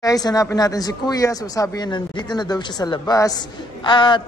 Guys, hanapin natin si Kuya. So sabi niya nandito na daw siya sa labas. At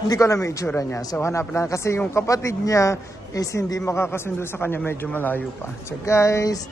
hindi ko alam yung itsura niya. So hanapin natin kasi yung kapatid niya is hindi makakasundo sa kanya. Medyo malayo pa. So guys,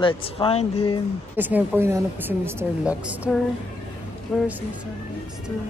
let's find him. Guys, ngayon po hinanap ko si Mr. Lexter. Where's Mr. Lexter?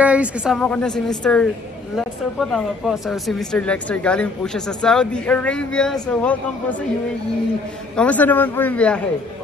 Guys, kasama ko na si Mr. Lexter po, tama po. So si Mr. Lexter galing po siya sa Saudi Arabia. So welcome po sa UAE. Kamusta naman po yung biyahe?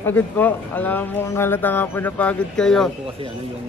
Pagod po. Alam mo, ang halata nga po na pagod kayo. Ano po kasi ano yung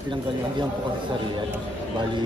tinanggal niya, hindi lang po kasi sa Riyadh. Bali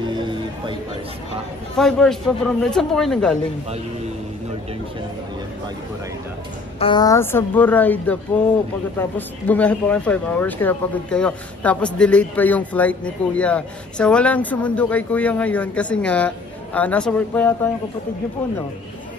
5 hours pa. Five hours pa from Riyadh. Saan po kayo nanggaling? Bali northern siya Riyadh. Bali Buraida. Ah, sa Buraida po. Pagkatapos bumiyahe po kayo 5 hours kaya pagod kayo. Tapos delayed pa yung flight ni Kuya. So walang sumundo kay Kuya ngayon kasi nga ah, nasa work pa yata yung kapatid niyo po, no?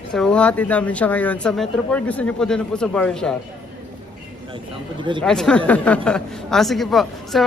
So hatid namin siya ngayon sa Metroport. Gusto niyo po din po sa bar siya. Ah, po. sige po. So,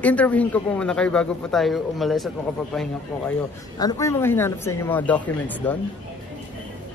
interviewin ko po muna kayo bago po tayo umalis at makapapahinga po kayo. Ano po yung mga hinanap sa inyo mga documents doon?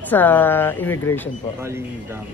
Sa immigration po. Bali dami.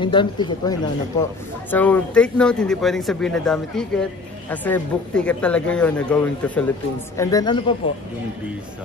Yung dami ticket po, hinanap po. So, take note, hindi pwedeng sabihin na dami ticket kasi book ticket talaga yon na going to Philippines. And then, ano pa po? Yung visa.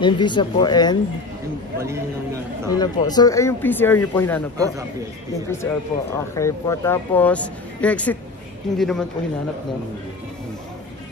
Yung visa po and Yung bali lang na sa... ilan po. So, ay, yung PCR nyo po hinanap po? Ah. Yung PCR po. Okay po. Tapos, yung exit, hindi naman po hinanap, no?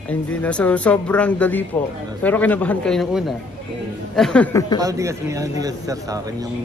Ay, hindi na. So, sobrang dali po. Pero kinabahan kayo nung una. Ano din kasi, ano din kasi sa akin, yung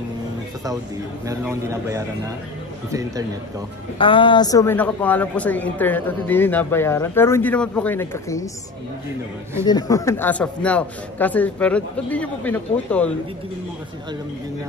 sa Saudi, meron akong dinabayaran na sa internet ko. Ah, so may nakapangalan po sa internet at hindi nabayaran. Pero hindi naman po kayo nagka-case. Hindi naman. Hindi naman as of now. Kasi, pero hindi nyo po pinaputol? Hindi din mo kasi alam din na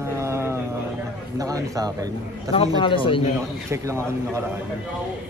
nakaano sa akin. Kasi Nakapangalan sa inyo? Check lang ako nung nakaraan.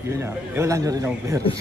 Yun na. Eh wala na rin ako pera.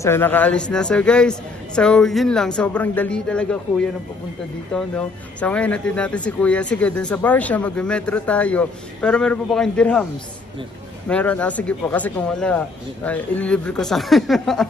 So, nakaalis na. So, guys, so, yun lang. Sobrang dali talaga, kuya, nung papunta dito, no? So, ngayon, natin natin si kuya. Sige, dun sa bar siya, mag-metro tayo. Pero meron po ba kayong dirhams? Meron, ah sige po, kasi kung wala, ay, ililibre ko sa akin.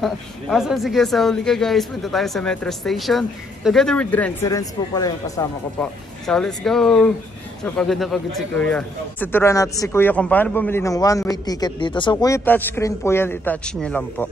ah, so sige, so halika guys, punta tayo sa metro station. Together with Renz, si Renz po pala yung kasama ko po. So let's go! So pagod na pagod si Kuya. Tuturuan natin si Kuya kung paano bumili ng one-way ticket dito. So Kuya, touchscreen po yan, i-touch nyo lang po.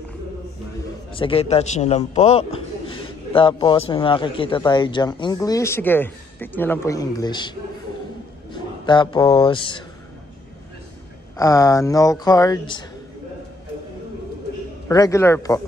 Sige, touch nyo lang po. Tapos may makikita tayo dyang English. Sige, pick nyo lang po yung English. Tapos, ah no cards. Regular po.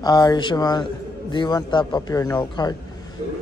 Ah, you should want- do you want tap up your no card?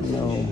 No.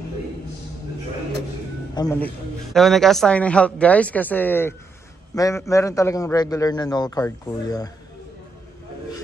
Ay, mali. So, nag-ask tayo ng help guys kasi may, meron talagang regular na no card kuya.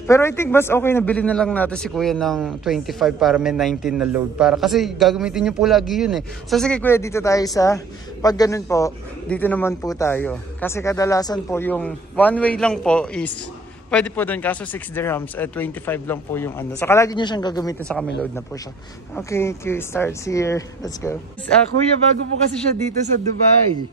Pero I think mas okay na bilhin na lang natin si kuya ng 25 para may 19 na load. Para, kasi gagamitin niyo po lagi yun eh. So sige kuya, dito tayo sa, pag ganun po, dito naman po tayo. Kasi kadalasan po yung one way lang po is, pwede po doon kaso 6 dirhams at 25 lang po yung ano. So kalagi niyo siyang gagamitin sa kami load na po siya. Okay, Q starts here. Let's go. Ah, kuya, bago po kasi siya dito sa Dubai.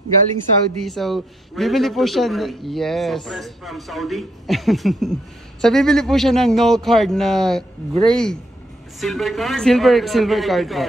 Galing Saudi. So, bibili po siya. na- Yes. from Saudi. So bibili po siya ng no card na gray. Silver card? Silver or silver VIP card po.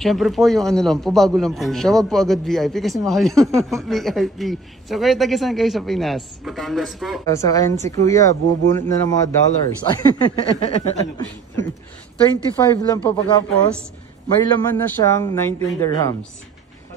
Siyempre po yung ano lang po, bago lang po siya. Wag po agad VIP kasi mahal yung VIP. So kayo taga saan kayo sa Pinas? Batangas po. Uh, so ayun si Kuya, bubunot na ng mga dollars. 25 lang po pagkapos, may laman na siyang 19 dirhams.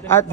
At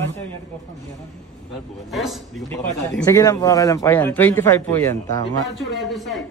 Boss? Hindi ko pa kapatid. sige lang po, okay lang po yan. 25 po yan, tama. Departure other side.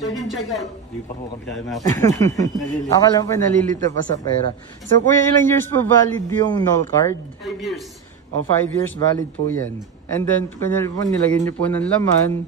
Check in, check out. Hindi pa po kami tayo mga Nalilito. Ako lang po nalilito pa sa pera. So kuya, ilang years po valid yung null card? Five years. O 5 years valid po yan. And then, kunyari po nilagay niyo po ng laman,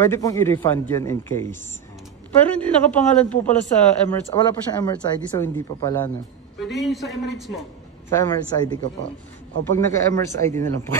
pwede pong i-refund yun in case. Pero hindi nakapangalan po pala sa Emirates. Wala pa siyang Emirates ID so hindi pa pala no. Pwede yun sa Emirates mo. Sa Emirates ID ko po. O pag naka-Emirates ID na lang po.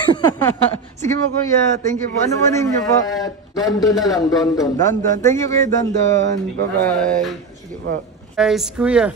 Sige po kuya, thank you po. Ano man niyo po? At Dondo na lang, Dondo. Don Don. Thank you kuya Don Don. Bye-bye. Sige po. Guys, kuya.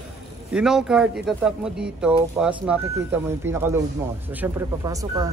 You know card, itatap mo dito, pas makikita mo yung pinaka-load mo. So, syempre, papasok ka.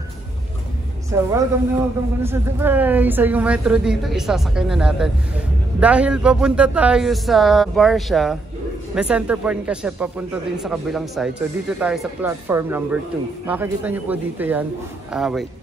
So, welcome na welcome ka na sa Dubai. So, yung metro dito, isasakay na natin. Dahil papunta tayo sa Barsha, may center point kasi papunta din sa kabilang side. So, dito tayo sa platform number 2. Makikita nyo po dito yan. Ah, wait.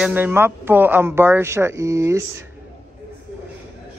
Yan, may map po. Ang Barsha is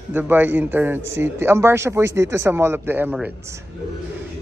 Dubai Internet City. Ang Barsha po is dito sa Mall of the Emirates.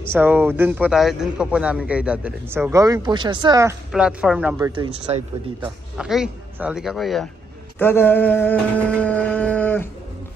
So, dun po tayo, dun po po namin kayo dadalhin. So, going po siya sa platform number 2 yung side po dito. Okay? Sali ka kuya. Tada!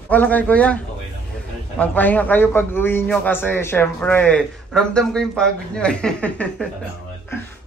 Wala kayo kuya? Magpahinga kayo pag uwi nyo kasi syempre, ramdam ko yung pagod nyo eh.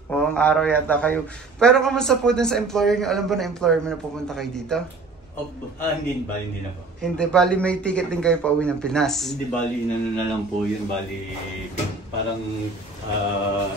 Buong araw yata kayo. Pero kamusta po dun sa employer nyo? Alam ba na employer mo na pupunta kayo dito? Oh, ah, hindi ba? Hindi na po. Hindi, bali may ticket din kayo pa uwi ng Pinas. Hindi bali, inano na lang po yun. Bali, parang, ah,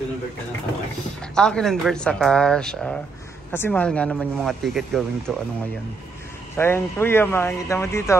convert ka lang sa cash. Ah, kinonvert sa cash. Ah. Kasi mahal nga naman yung mga ticket going to ano ngayon. So ayan kuya, makikita mo dito.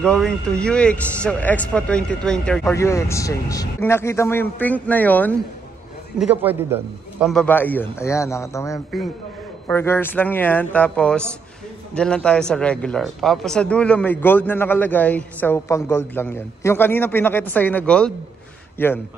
Going to UX, so Expo 2020 or UX Exchange. Pag nakita mo yung pink na yon, hindi ka pwede doon. Pambabae yun. Ayan, nakita mo yung pink. For girls lang yan. Tapos, dyan lang tayo sa regular. Tapos sa dulo, may gold na nakalagay. So, pang gold lang yan. Yung kanina pinakita sa'yo na gold, yun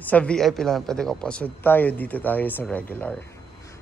sa VIP. lang pwede ko pa. So tayo dito tayo sa regular.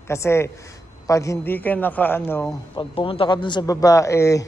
Kasi pag hindi ka naka ano, pag pumunta ka dun sa babae,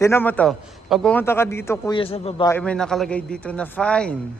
tinan mo to, pag pumunta ka dito kuya sa babae, may nakalagay dito na fine.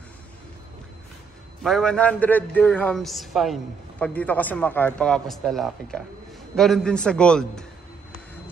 May 100 dirhams fine. Pag dito ka sumakay, pagkapos lalaki ka. Ganon din sa gold.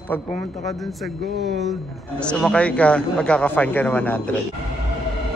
Pag pumunta ka dun sa gold, sumakay ka, magkaka-fine ka ng 100.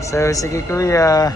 So, sige kuya.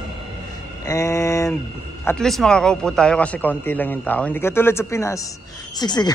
And at least makakaupo tayo kasi konti lang yung tao. Hindi katulad sa Pinas. Siksik.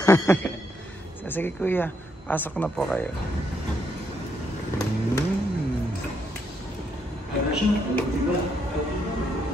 so, sige kuya, pasok na po kayo.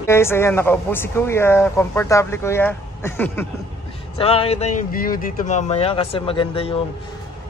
Guys, ayan, nakaupo si kuya. Komportable kuya. so makakita niyo yung view dito mamaya kasi maganda yung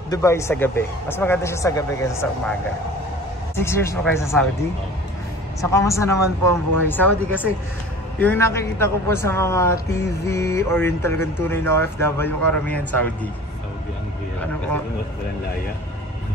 Dubai sa gabi. Mas maganda siya sa gabi kaysa sa umaga. Six years po kayo sa Saudi? So, kamusta naman po ang buhay sa Saudi? Kasi, yung nakikita ko po sa mga TV or yung talagang tunay na OFW, karamihan Saudi. Saudi ang hirap Ano kasi po? walang laya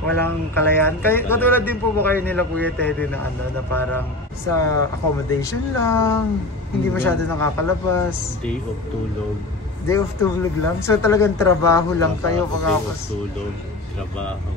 walang kalayan. Kay, katulad din po ba kayo nila Kuya Teddy na ano, na parang sa accommodation lang, hindi masyado nakakalabas. Day of tulog. Day of tulog lang? So talagang trabaho lang trabaho, kayo pag ako. Day of tulog, trabaho.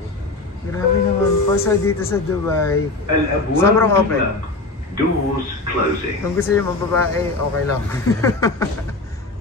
Grabe naman po. So dito sa Dubai, sobrang open. Doors closing. Kung gusto niyo mababae, okay lang.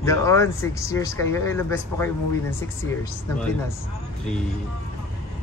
Doon, 6 years kayo. Eh, Ilang beses po kayo umuwi ng 6 years ng Pinas? 3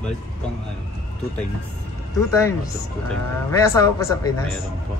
balik pang ano, two times. Two times. Two times. Ah, may asawa po sa Pinas. Meron po.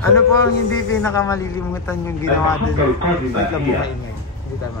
Ano po ang hindi pinakamalilimutan yung ginawa din? Wait lang po kayo ngayon. Hindi tama.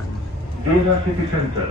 Dira City Center.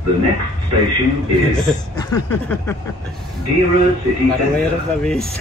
The next station is Dira City Center. sa base.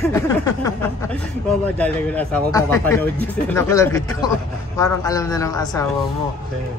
Mamadali ko na asawa mapapanood niya sila. Nakulagod ko. Parang alam na ng asawa mo.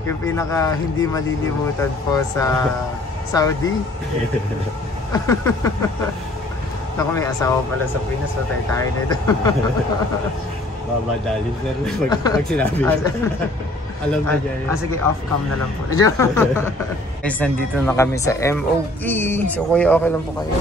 Yung pinaka hindi malilimutan po sa Saudi. Naku, may asawa pala sa Pinas. Patay tayo nito. Mamadali sir pag, pag sinabi. Alam na Ah, yun. ah, sige, off-cam na lang po. Guys, nandito na kami sa MOE. So, kuya, okay lang po kayo?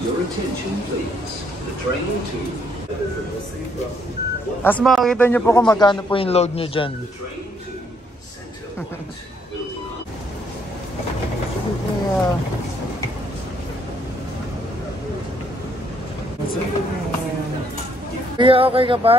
Your attention please. As makikita niyo po kung magkano po yung load niyo dyan. Kuya, okay ka pa?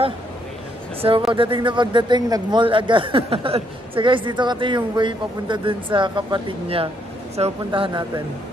So, pagdating na pagdating, nag-mall agad. so guys, dito kasi yung way papunta dun sa kapatid niya. So, puntahan natin.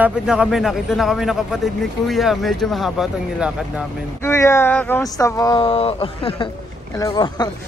Malapit na kami, nakita na kami ng kapatid ni Kuya. Medyo mahaba tong nilakad namin. Kuya, kamusta po? Hello po.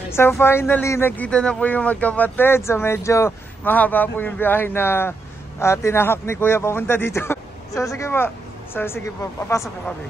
So finally, nakita na po yung magkapatid. So medyo mahaba po yung biyahe na ah, tinahak ni Kuya papunta dito. So sige po. So sige po, papasok po kami.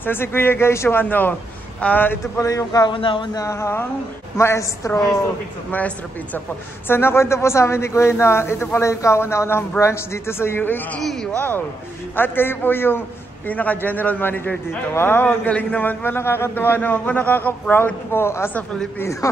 So si Kuya guys, yung ano, Ah, ito pala yung kauna-unahang Maestro Maestro Pizza po. So nakwento po sa amin ni Kuya na ito pala yung kauna-unahang branch dito sa UAE. Wow! At kayo po yung pinaka-general manager dito. Wow, ang galing naman po. Nakakatuwa naman po. Nakaka-proud po as a Filipino.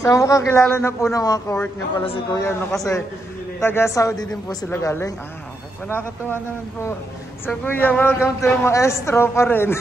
so mukhang kilala na po ng mga co-work niyo pala si Kuya. No? Kasi taga-Saudi din po sila galing. Ah, okay po. Nakakatuwa naman po. So Kuya, welcome to Maestro pa rin.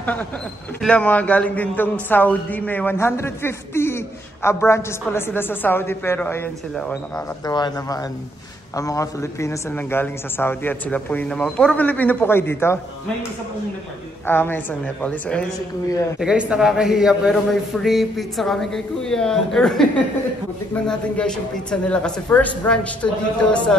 sila mga galing din tong Saudi. May 150 ah, branches pala sila sa Saudi. Pero ayan sila. Oh, nakakatuwa naman ang mga Filipinos na nanggaling sa Saudi at sila po yung naman. Puro Filipino po kayo dito? May isa pong Nepal. Ah, may isang Nepali. So, ayun si Kuya. So guys, nakakahiya pero may free pizza kami kay Kuya. Tikman natin guys yung pizza nila kasi first branch to dito sa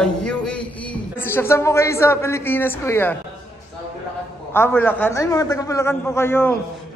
UAE. So, chef, saan po kayo sa Pilipinas, Kuya? Sa Bulacan po. Ah, Bulacan. Ay, mga taga Bulacan po kayo.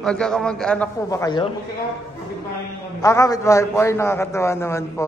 Magkakamag-anak po ba kayo? Ah, kapitbahay po. Ay, nakakatawa naman po.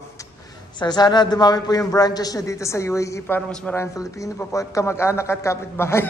So, sana dumami po yung branches nyo dito sa UAE para mas maraming Filipino pa po at kamag-anak at kapitbahay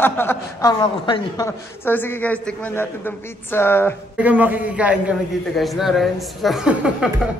ang makuha nyo. So, sige guys, tikman natin itong pizza. Talagang makikikain kami dito guys, Lawrence. So,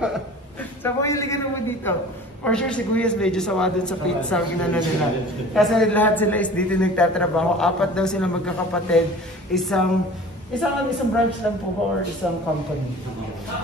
so kung iligan mo dito, for sure si Kuya is medyo sawa dun sa pizza ang ginano nila. Kasi lahat sila is dito nagtatrabaho. Apat daw sila magkakapatid. Isang Isang isang branch lang po ba or isang company?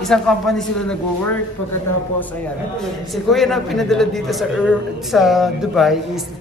Isang company sila nagwo-work pagkatapos ayan. Si Kuya na pinadala dito sa sa Dubai is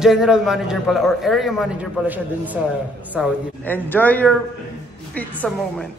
general manager pala or area manager pala siya dun sa Saudi. Enjoy your pizza moment.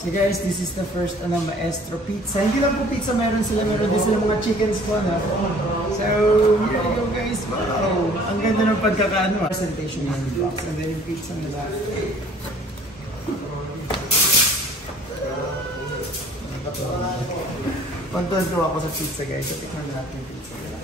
So guys, this is the first ano, maestro pizza. Hindi lang po pizza meron sila, meron din sila mga chickens po na. So, here you go guys. Wow! Ang ganda ng pagkakaano. ah. Presentation ng box and then yung pizza nila. Pantuan-tuwa ako sa pizza guys. So, tikman natin yung pizza nila.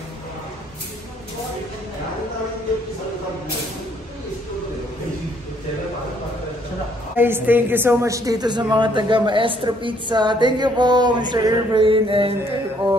Guys, thank you so much dito sa mga taga Maestro Pizza. Thank you po, Mr. Irvin, and kayo po.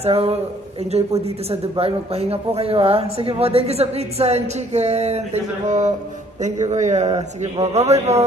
So, enjoy po dito sa Dubai. Magpahinga po kayo ha. Sige po, thank you sa pizza and chicken. Thank you po. Thank you kuya. Sige po, bye-bye po.